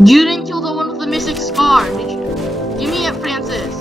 You didn't kill the one with the mythic scar, did you? Give me it, Francis.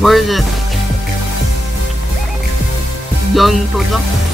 Where is it? Going towards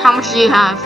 How much do you have?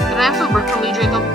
Can I have some work from you, Jacob?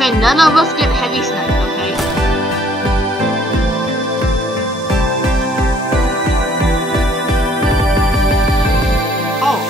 Okay, none of us get heavy snipe, okay? Oh.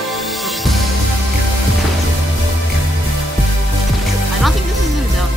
I don't think this is in zone.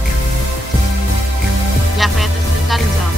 Yeah, Francis, it's not in zone.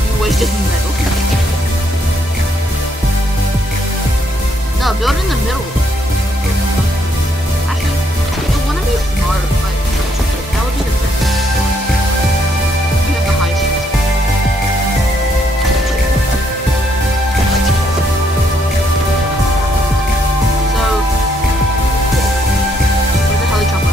You wasted metal. No, build in the middle.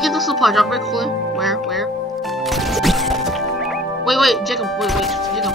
Gonna get the supply drop right cool. Where? Where? Wait, wait, Jacob, wait, wait, Jacob.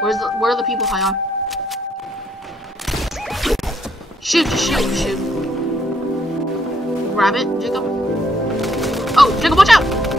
Where's the where are the people high on? Shoot, shoot, shoot. Grab it, Jacob. Oh, Jacob, watch out!